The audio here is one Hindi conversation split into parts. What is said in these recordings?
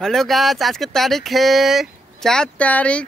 हेलो गाइस, आज की तारीख है चार तारीख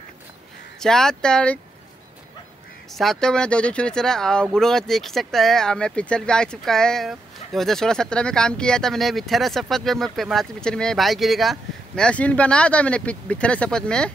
चार तारीख। सातों महीने दो हज़ार चौबीस और गुरु का देख सकता है, और मैं पिक्चर भी आ चुका है। दो हज़ार सोलह, सत्रह में काम किया था मैंने, बिथरा शपथ में मराठी पिक्चर में भाई गिरी का। मेरा सीन बनाया था मैंने बिथरा शपथ में।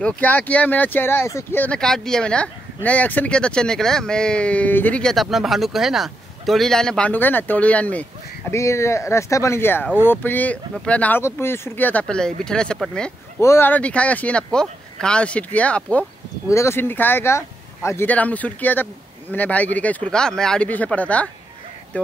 तो क्या किया, मेरा चेहरा ऐसे किया ना काट दिया मैंने। नए एक्शन किया था अच्छे निकले मैं इधर ही किया था, अपना भानु को है ना। तोली लाइन में भांडू ना तोली लाइन में। अभी रास्ता बन गया। वो पूरी पूरा नाहर को पूरी शूट किया था पहले बिठला सपट में वो वाला दिखाएगा सीन आपको। कहाँ शूट किया आपको। उधर का सीन दिखाएगा। और जिधर हमने शूट किया था मैंने भाई गिरी का स्कूल का मैं आर डी से पढ़ा था। तो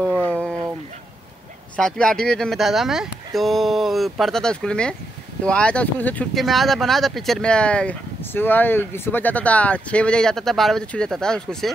सातवीं आठवीं में था, था मैं। तो पढ़ता था स्कूल में। तो आया था स्कूल से छुट के मैं आया था बनाया था पिक्चर में सुबह सुबह जाता था छः बजे जाता था बारह बजे छूट जाता था स्कूल से।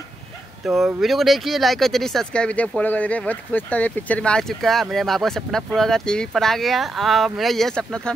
तो वीडियो को देखिए लाइक कर चलिए सब्सक्राइब कीजिए फॉलो कर दीजिए। बहुत खुश था, ये पिक्चर में आ चुका है। मेरे माँ बाप सपना पूरा होगा टीवी पर आ गया। और मेरा ये सपना था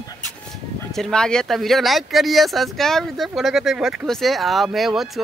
पिक्चर में आ गया तब वीडियो को लाइक करिए सब्सक्राइब कीजिए फॉलो करते बहुत खुश है। और मैं बहुत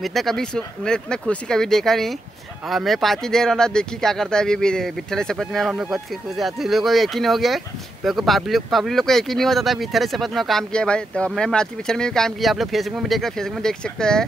मैं इतना कभी मैं इतना खुशी कभी देखा नहीं। आ, मैं पार्टी दे रहा हूँ ना देखिए क्या करता है अभी बिठले शपथ में हम लोग बहुत खुश आते लोगों को यकीन हो गया मेरे को पब्लिक पब्लिक लोग को यकीन नहीं होता था बिठले शपथ में काम किया भाई। तो मैं मराठी पिक्चर में भी काम किया आप लोग फेसबुक में देख रहे फेसबुक में देख सकते हैं।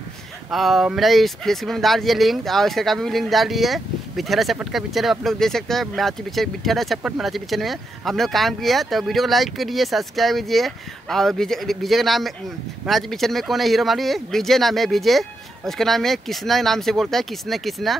और मेरा इस फेसबुक में डाल दिए लिंक और इसके काम भी लिंक डाल दिए बिठेरा चपट का पिक्चर आप लोग देख सकते हैं। मराठी पिक्चर बिठेरा चपट मराठी पिक्चर में हम लोग काम किया तो वीडियो को लाइक करिए सब्सक्राइब कीजिए। और विजय विजय का नाम मराठी पिक्चर में कौन है हीरो मालूम है? विजय नाम है विजय उसका नाम है कृष्णा, नाम से बोलता है कृष्णा कृष्णा।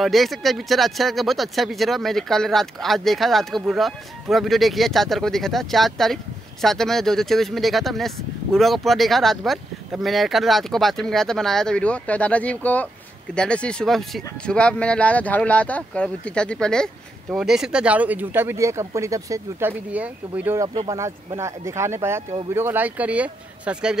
देख सकते हैं पिक्चर अच्छा लगता है बहुत अच्छा पिक्चर हुआ। मैंने कल रात को, आज देखा, रात को पूरा पूरा वीडियो देखिए चार तारीख को देखा था। चार तारीख, सात महीने दो हज़ार चौबीस में देखा था मैंने। गुरुवार को पूरा देखा रात भर। तब मैंने कल रात को बाथरूम गया था, बनाया था वीडियो तो दादाजी को दादाजी सुबह सुबह मैंने लाया था झाड़ू लाया था कर तीन चार दिन पहले। तो देख सकते झाड़ू जूता भी दिए कंपनी तब से जूता भी दिए तो वीडियो आप लोग बना बना दिखा नहीं पाया। तो वीडियो को लाइक करिए सब्सक्राइब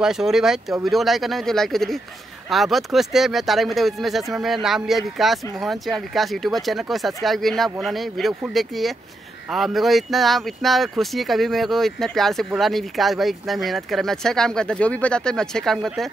भाई सॉरी भाई। तो वीडियो को लाइक करना तो लाइक कर दीजिए आप बहुत खुश थे मैं तारक मित्र उसमें सच में नाम लिया विकास मोहन विकास यूट्यूबर चैनल को सब्सक्राइब करना बोला नहीं वीडियो फुल देखिए आ, मेरे को इतना नाम इतना खुशी है कभी मेरे को इतना प्यार से बोला नहीं विकास भाई इतना मेहनत करे। मैं अच्छा काम करता जो भी बताते हैं मैं अच्छे काम करते हैं।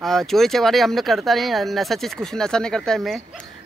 चोरी चवारी हम लोग करता नहीं, नशा चीज़ कुछ नशा नहीं करता है, मैं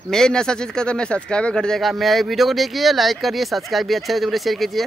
मैं नशा चीज़ करता मैं सब्सक्राइबर घट जाएगा। मैं वीडियो को देखिए लाइक करिए सब्सक्राइब भी अच्छे से शेयर कीजिए।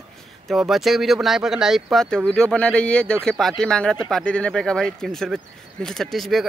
तो बच्चे का वीडियो बनाए पड़ेगा लाइव पर तो वीडियो बना रही है देखिए पार्टी मांग रहा तो पार्टी देने पड़ेगा भाई, तीन सौ रुपये, तीन सौ छत्तीस रुपये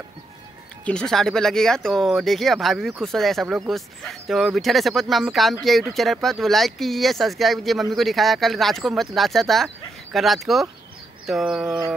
तीन सौ साठ रुपये लगेगा। तो देखिए भाभी भी खुश हो जाए, सब लोग खुश। तो बिठे शपथ में हमने काम किया यूट्यूब चैनल पर तो लाइक कीजिए सब्सक्राइब कीजिए। मम्मी को दिखाया, कल रात को मत नाचा था, कल रात को तो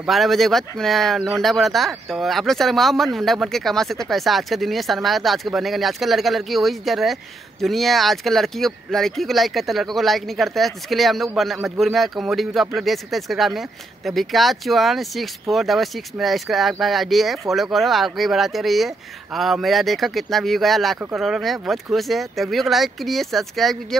बारह बजे के बाद मैंने नोंडा बना था तो आप लोग शर्माओ मन नोंडा बन के कमा सकते पैसा। आज का दुनिया शर्माएगा तो आज का बनेगा नहीं। आजकल लड़का लड़की वही चल रहे दुनिया आजकल लड़की को लड़की को लाइक करता है, लड़कों को लाइक नहीं करता है, जिसके लिए हम लोग मजबूरी में कमोडी वीडियो आप लोग देख सकते हैं इंस्टाग्राम में। तो Vikas Chauhan six four double six मेरा इसका आई डी है फॉलो करो, आगे बढ़ाते रहिए। और मेरा देखो कितना व्यू गया, लाखों करोड़ों में, बहुत खुश है। तो वीडियो को लाइक करिए सब्सक्राइब कीजिए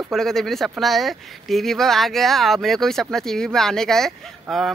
फॉलो करते मेरा सपना है टीवी पर आ गया, और मेरे को भी सपना टी में आने का है।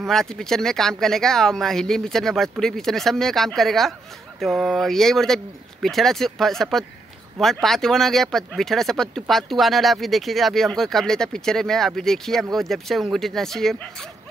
मराठी पिक्चर में काम करने का हिंदी पिक्चर में भोजपुरी पिक्चर में सब में काम करेगा। तो यही बोलते बिठेरा शपथ वन पार्ट वन आ गया बिठेरा शपथ टू पार्ट टू आने वाला अभी देखिए, अभी हमको कब लेता पिक्चर में, अभी देखिए, हमको जब से उंगूठी है,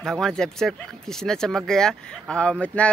भगवान जब से किसी ने चमक गया। और इतना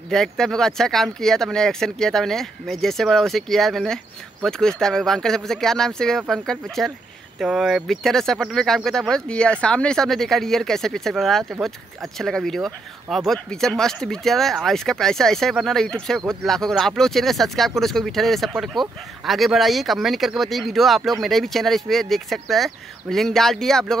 डायरेक्टर मेरे को अच्छा काम किया था, मैंने एक्शन किया था मैंने। मैं जैसे बोला, वैसे किया मैंने। बहुत खुश था, मैं अंकल से पूछा, क्या नाम से पंकल पिक्चर? तो पिक्चर सपोर्ट में काम करता है बहुत सामने सामने देखा रियल कैसे पिक्चर बना रहा है तो बहुत अच्छा लगा वीडियो और बहुत पिक्चर मस्त पिक्चर है, और इसका पैसा ऐसा ही बना रहा है यूट्यूब से, बहुत लाखों करो आप लोग चैनल सब्सक्राइब करो, उसको पिक्चर सपोर्ट को। आगे बढ़ाइए कमेंट करके बताइए वीडियो आप लोग मेरा भी चैनल इसमें देख सकते हैं। लिंक डाल दिया, आप लोग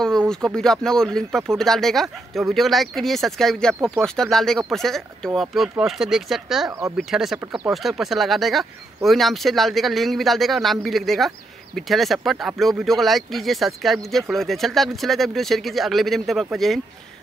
उसको वीडियो अपने को लिंक पर फ़ोटो डाल देगा। तो वीडियो को लाइक करिए सब्सक्राइब कीजिए आपको पोस्टर डाल देगा ऊपर से। तो आप लोग पोस्टर देख सकते हैं, और बिठा सपोर्ट का पोस्टर ऊपर से लगा देगा। वही नाम से डाल देगा लिंक भी डाल देगा, नाम भी लिख देगा। बिठले सपट आप लोग वीडियो को लाइक कीजिए सब्सक्राइब कीजिए फॉलो कीजिए। चलता है चलता है वीडियो शेयर कीजिए। अगले वीडियो में तब जय हिंद।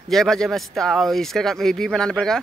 जय भाई जय मस्त। इसका काम ये भी बनाना पड़ेगा।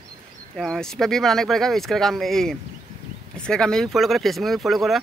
इस पर भी बनाना पड़ेगा। इसका काम ये इसका काम भी फॉलो करो फेसबुक में भी फॉलो करो।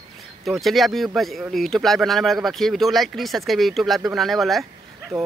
तो चलिए अभी यूट्यूब लाइव बनाने वाला बाकी वीडियो लाइक करिए सब्सक्राइब यूट्यूब लाइव पे बनाने वाला है। तो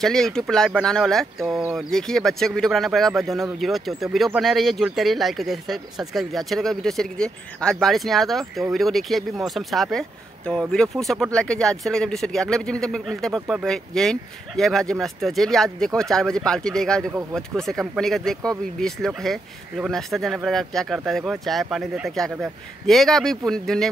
चलिए यूट्यूब पर लाइव बनाने वाला है। तो देखिए बच्चे को वीडियो बनाना पड़ेगा। दोनों वीडियो तो, तो वीडियो बने रहिए जुड़ते रहिए लाइक कीजिए सब्सक्राइब कीजिए। अच्छे लगे वीडियो शेयर कीजिए। आज बारिश नहीं आ रहा था तो वीडियो को देखिए अभी मौसम साफ़ है। तो वीडियो फुल सपोर्ट लाइक कीजिए, आज चले वीडियो शूट अगले वीडियो मिलते मिलते वक्त जय हिंद, जय भारत, जय मस्त चलिए आज देखो, चार बजे पार्टी देगा, देखो, बहुत खुश है कंपनी का, देखो अभी बीस लोग है लोग नाश्ता देना पड़ेगा क्या करता है, देखो, चाय पानी देता है, क्या करता है। देगा अभी दुनिया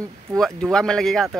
दुआ में लगेगा तो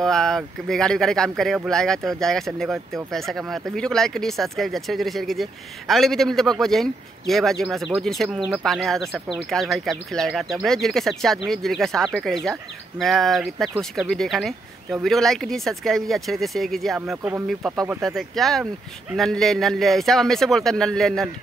बेगाड़ी बेगाड़ी काम करेगा, बुलाएगा तो जाएगा संडे को तो पैसा कमाएगा। तो वीडियो को लाइक करिए सब्सक्राइब अच्छे ज़रूर शेयर कीजिए। अगले वीडियो मिलते वक्त जय हिंद, जय भारत, जय मस्त बहुत दिन से मुँह में पानी आया था, सबको विकास भाई कभी खिलाएगा तो मेरे दिल के सच्चे आदमी, दिल का साफ़ है करेगा। मैं इतना खुश कभी देखा नहीं तो वीडियो को लाइक कीजिए, सब्सक्राइब कीजिए, अच्छे तरीके से शेयर कीजिए। मेरे को मम्मी पापा बोलता था, क्या नन ले नन ले ऐसा हमेशा बोलता नन ले नन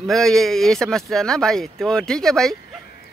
मैं ये ये समझता ना भाई। तो ठीक है भाई।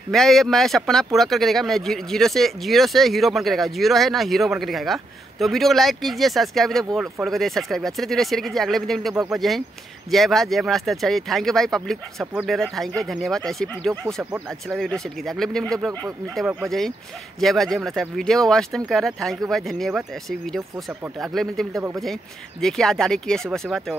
मैं मैं सपना पूरा करके देखा मैं ज़ीरो से ज़ीरो से हीरो बन के ज़ीरो है ना हीरो बन कर दिखाएगा। तो वीडियो को लाइक कीजिए, सब्सक्राइब कीजिए, फॉलो कर दीजिए सब्सक्राइब अच्छे से शेयर कीजिए। अगले वीडियो मिलते बहुत बहुत जय हिंद। जय भारत, जय महाराष्ट्र। अच्छा थैंक यू भाई पब्लिक सपोर्ट दे रहे थैंक यू धन्यवाद। ऐसी वीडियो फुल सपोर्ट अच्छा लगे वीडियो शेयर कीजिए। अगले वीडियो मिलते मिलते बहुत जय हिंद। जय भारत, जय महाराष्ट्र। वीडियो को वॉच तुम कर रहे थैंक यू भाई, धन्यवाद। ऐसी वीडियो फुल सपोर्ट अगले मिलते मिलते बहुत जय हिंद। देखिए, आज जारी किए सुबह सुबह तो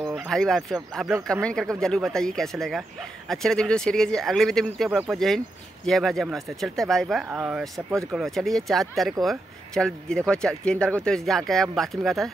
भाई, आप लोग कमेंट करके ज़रूर बताइए कैसे लगा। अच्छे लगे वीडियो शेयर कीजिए। अगले वीडियो मिलते बहुत जय हिंद। जय भारत, जय महाराष्ट्र। चलते भाई भाई और सपोर्ट करो। चलिए, चार तारीख को चल देखो, चल तीन तारीख को तो जाके हम बाथरूम गया था।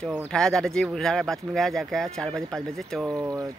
तो उठाया दादा जी उठा बाथरूम गया, जाके चार बजे, पाँच बजे। तो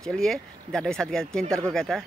चलिए दादा के साथ गया तीन तारीख को गया था।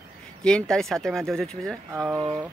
तीन तारीख सात में दो बजे। और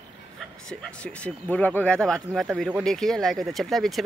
बुधवार को गया था बाथरूम गया था। वीडियो को देखिए लाइक चलता है, पीछे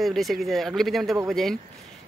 अगली वीडियो में तो जैन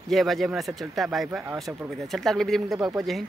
जय भाई जय मेरा सब चलता है, बाय और सब है चलता अगले वीडियो में तो जय हिंद।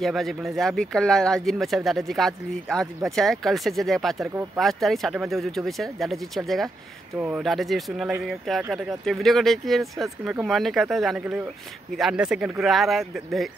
जय भाई जय अभी कल आज दिन बचा है, दादाजी का आज आज बचा है। कल से चल जाएगा पाँच तारीख को। पाँच तारीख, साठ में जो चौबीस है। दादा जी चल जाएगा। तो दादा जी सुनने लगेगा, क्या करेगा? तो वीडियो को देखिए मेरे को मन नहीं करता जाने के लिए। अंदर से आ रहा है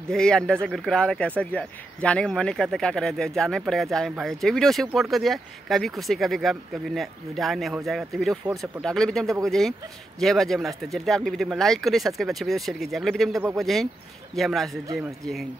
दही अंडा से गुरकुरा रहा कैसे जा, जाने का मन करता क्या करें जाने पड़ेगा चाहे भाई जो वीडियो सपोर्ट कर दिया कभी खुशी कभी गम कभी विदाई नहीं हो जाएगा तो वीडियो फोर सपोर्ट अगले वीडियो में देखो जय हिंद जय भाई जय मनास्ते जल्दी अगली वीडियो में लाइक करिए सब्सक्राइब अच्छे वीडियो शेयर कीजिए। अगले वीडियो में देखो जय हिंद जय मनास्ते जय जय हिंद।